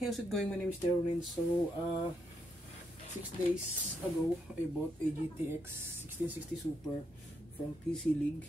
How's it going? My name is Darwin. So, uh, six days ago, I bought a GTX 1660 Super from PC League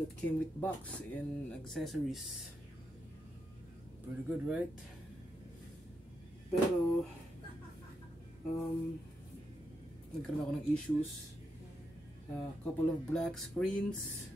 that came with box and accessories. Pretty good, right? Pero, um, nagkaroon ako ng issues. A couple of black screens,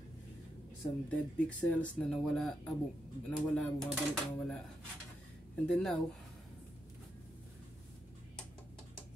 some dead pixels na nawala, abo, nawala, bumabalik, nawala. And then now,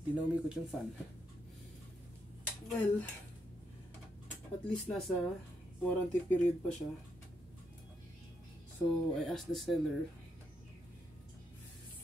di na umikot yung fan. Well, at least nasa warranty period pa siya. So, I asked the seller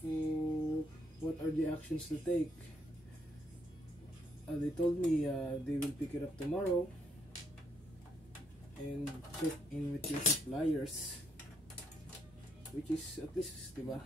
for what are the actions to take. Uh, they told me uh, they will pick it up tomorrow and check in with your suppliers which is at least, di ba?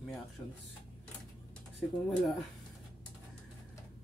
May actions. Kasi kung wala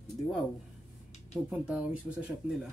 di wow pupunta ako mismo sa shop nila.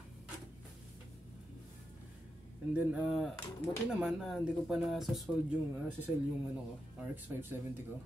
And then uh, buti naman uh, hindi ko pa na-solve yung uh, sell yung ano ko RX 570 ko.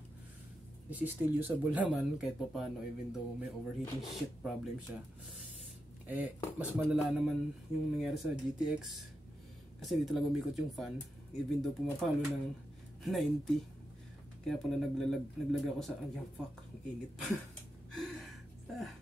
This is still usable naman kahit pa paano even though may overheating shit problem siya. Eh mas malala naman yung nangyari sa GTX kasi hindi talaga umikot yung fan even though pumapalo ng 90 kaya pala naglalag, naglag ako sa, ay fuck, ang init pa. ah.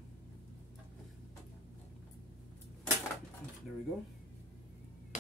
There we go.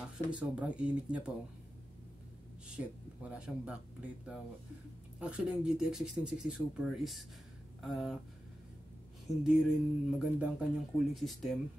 Actually, sobrang init niya pa oh. Shit, wala siyang backplate daw. Actually, ang GTX 1660 Super is uh, hindi rin maganda ang kanyang cooling system.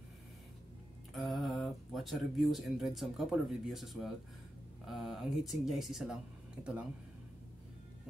Uh, watch reviews and read some couple of reviews as well. Uh, ang heatsink niya is isa lang. Ito lang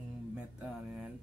met uh, yan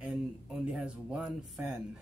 and only has one fan.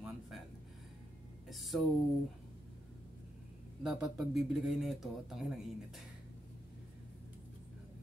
One fan. So dapat pag bibili kayo nito tangin ng init.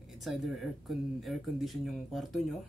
It's either air, con air condition yung kwarto nyo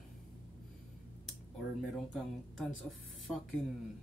or meron kang tons of fucking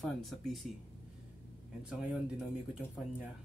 fan sa PC and so ngayon dinamikot yung fan nya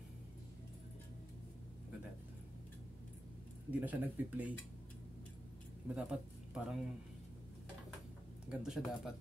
look at that. Hindi na siya nagpi-play Diba dapat parang ganito siya dapat.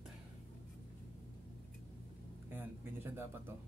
Ayan, ganyan siya dapat to. Oh.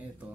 Ito.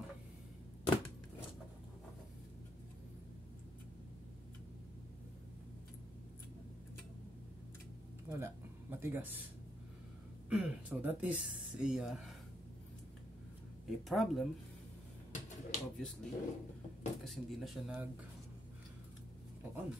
Wala, matigas. so that is a uh, a problem obviously. Kasi hindi na siya nag on.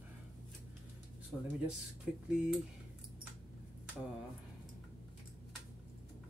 So let me just quickly uh,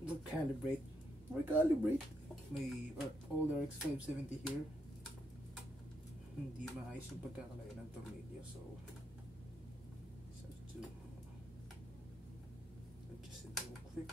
recalibrate. Recalibrate? May uh, old RX 570 here. Hindi maayos yung pagkakalagay ng tornilyo so to just do quick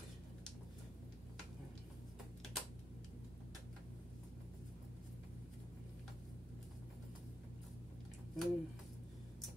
Mm,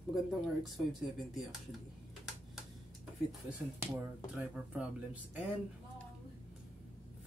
magandang RX 570 actually. If it wasn't for driver problems and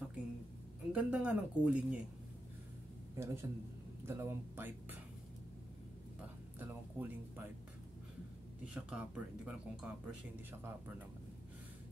fucking ang ganda nga ng cooling niya eh. Meron siyang dalawang pipe. Pa, dalawang cooling pipe. Hindi siya copper. Hindi ko alam kung copper siya. Hindi siya copper naman.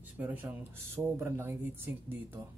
So, meron siyang sobrang laking heatsink dito.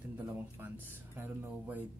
Then dalawang fans. I don't know why it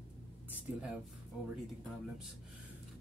still have overheating problems.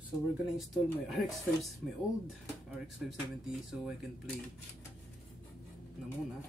So we're gonna install my RX 5, my old RX 570 so I can play na muna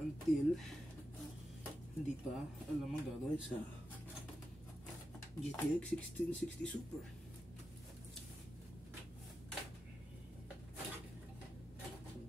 until hindi pa alam ang gagawin sa GTX 1660 Super.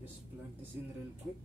Just plug this in real quick.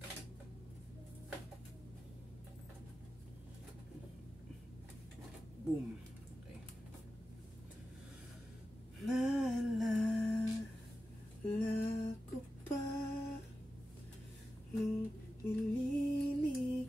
Boom. Naalala ko pa nung nililig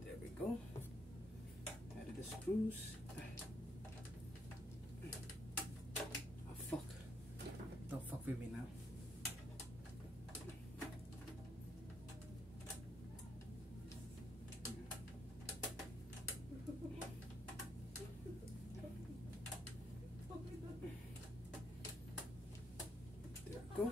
There we go. Added the screws. Oh fuck. Don't fuck with me now.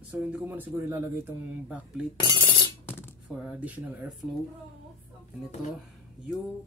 So hindi ko muna siguro ilalagay itong backplate for additional airflow. And ito, you,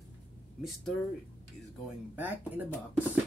Mr. is going back in the box.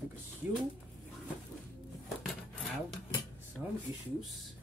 Because you have some issues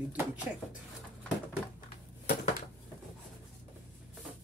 need to be checked.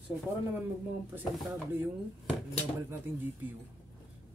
So para naman magmukhang presentable yung babalik nating GPU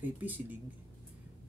kay PC Dig,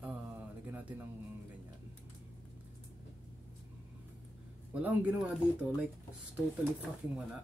uh, lagyan natin ng ganyan. Wala akong ginawa dito, like totally fucking wala.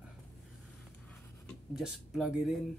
Just plug it in,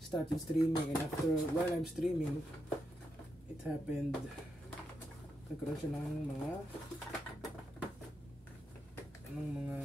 started streaming, and after while I'm streaming, it happened, nagkaroon siya ng mga ng mga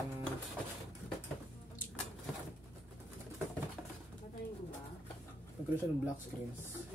nagkaroon siya ng black screens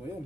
so yun.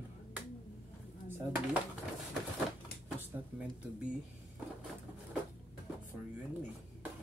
Sadly it was not meant to be for you and me.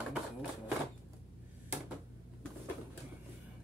I'm so sorry.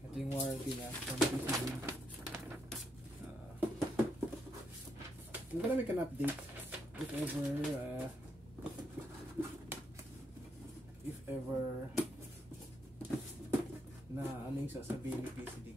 Ito yung warranty niya. From PCB uh, I'm gonna make an update if ever uh, if ever na ano yung sasabihin ni PC Dig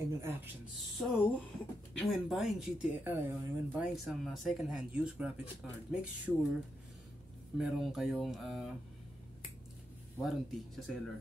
and yung actions. So when buying GTA uh, when buying some uh, second hand used graphics card make sure meron kayong uh, warranty sa seller.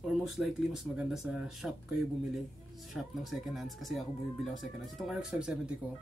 Or most likely mas maganda sa shop kayo bumili sa shop ng second hands kasi ako bumibili ako second hands itong RX 570 ko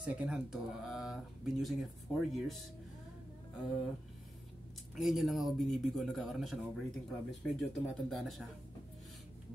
second hand to uh, been using it for 4 years. Uh, ngayon yun lang ako binibigo nagkakaroon na siya ng overheating problems. Medyo tumatanda na siya.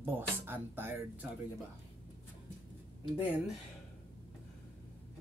Boss I'm tired sabi niya ba and then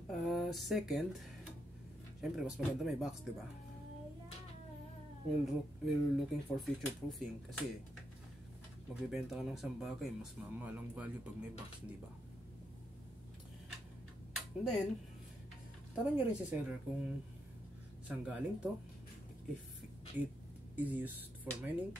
uh, second syempre mas maganda may box diba we're, look, we're looking for future proofing kasi magbibenta ka ng isang bagay mas mamahal ang value pag may box di ba? And then tanong nyo rin si seller kung saan galing to if it is used for mining.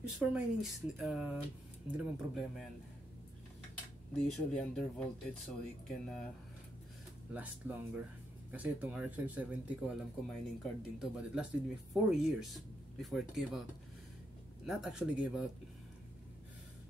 Used for mining is uh, hindi naman problema yan they usually undervolt it so it can uh, last longer. Kasi itong RX 570 ko alam ko mining card din to but it lasted me 4 years before it gave out. Not actually gave out.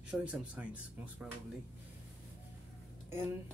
Showing some signs most probably. And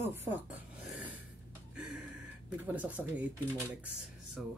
oh fuck. Hindi ko pa nasaksak yung 18 Molex so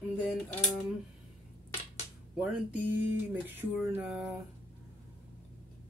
and then um warranty make sure na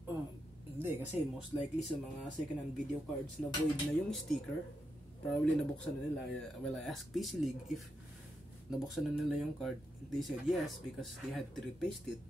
oh hindi kasi most likely sa mga second hand video cards na void na yung sticker probably nabuksan na nila. Well I asked PC League if nabuksan na nila yung card. They said yes because they had to repaste it.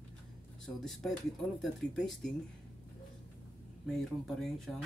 So despite with all of that repasting mayroon pa rin siyang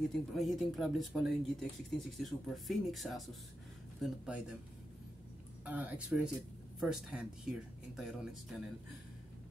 heating, may heating problems pala yung GTX 1660 Super Phoenix Asus. Do not buy them. Uh, experience it first hand here in Tyronex channel.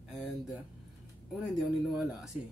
And uh, una hindi ako niniwala kasi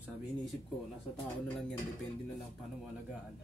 sabi iniisip ko nasa tao na lang yan depende na lang paano mo alagaan.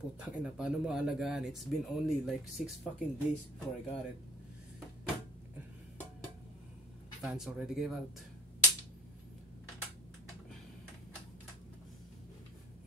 Putang ina paano mo alagaan? It's been only like 6 fucking days before I got it. Fans already gave out.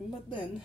But then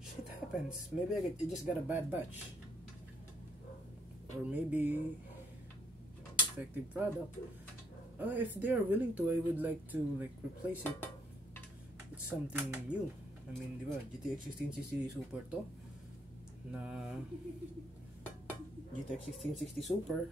shit happens. Maybe I, get, I just got a bad batch. Or maybe effective product uh, if they are willing to I would like to like replace it with something new. I mean di ba GTX 1660 Super to na GTX 1660 Super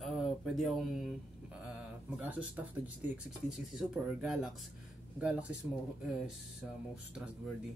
uh, pwede akong uh, mag-Asus stuff to GTX 1660 Super or Galax. Galax is, mo, is uh, most trustworthy.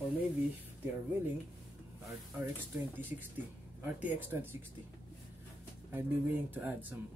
Or maybe if they are willing RX 2060 RTX 2060 I'd be willing to add some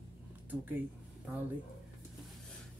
2k probably.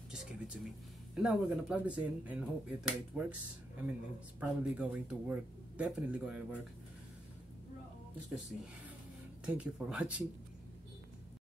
Just give it to me. And now we're gonna plug this in and hope it, uh, it works. I mean it's probably going to work definitely going to work. Let's just see. Thank you for watching